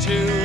to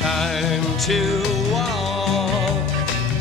Time to walk,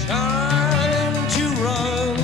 time to run,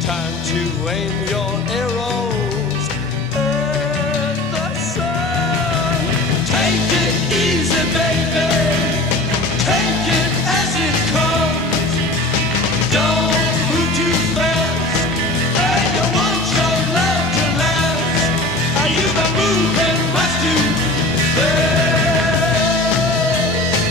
time to aim.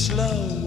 Slow.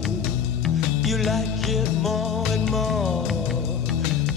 You like it more and more.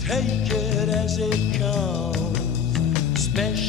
Take it as it comes. Having